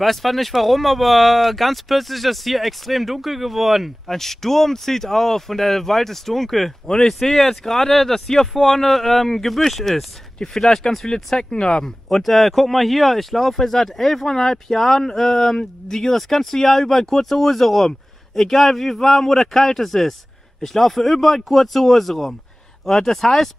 Ich weiß zwar nicht warum, aber ganz plötzlich ist hier extrem dunkel geworden. Ein Sturm zieht auf und der Wald ist dunkel. Und ich sehe jetzt gerade, dass hier vorne ähm, Gebüsch ist, die vielleicht ganz viele Zecken haben. Und äh, guck mal hier, ich laufe seit elfeinhalb Jahren ähm, die, das ganze Jahr über in kurzer Hose rum. Egal wie warm oder kalt es ist. Ich laufe immer in kurzer Hose rum. Und das heißt,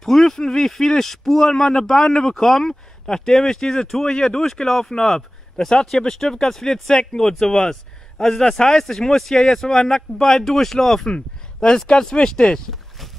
prüfen, wie viele Spuren meine Beine bekommen, nachdem ich diese Tour hier durchgelaufen habe. Das hat hier bestimmt ganz viele Zecken und sowas. Also das heißt, ich muss hier jetzt mit meinem nackten Bein durchlaufen. Das ist ganz wichtig.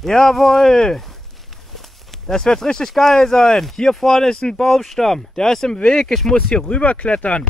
Jawohl. Das wird richtig geil sein. Hier vorne ist ein Baumstamm. Der ist im Weg. Ich muss hier rüber klettern.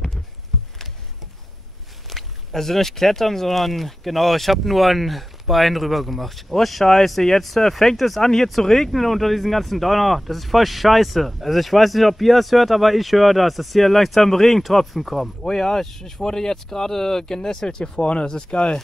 Also nicht klettern, sondern genau, ich habe nur ein Bein rüber gemacht. Oh scheiße, jetzt äh, fängt es an hier zu regnen unter diesem ganzen Donner. Das ist voll scheiße. Also ich weiß nicht, ob ihr es hört, aber ich höre das, dass hier langsam Regentropfen kommen. Oh ja, ich, ich wurde jetzt gerade genesselt hier vorne. Das ist geil.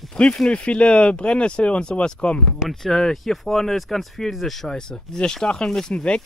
Wir prüfen, wie viele Brennnessel und sowas kommen. Und äh, hier vorne ist ganz viel diese Scheiße. Diese Stacheln müssen weg.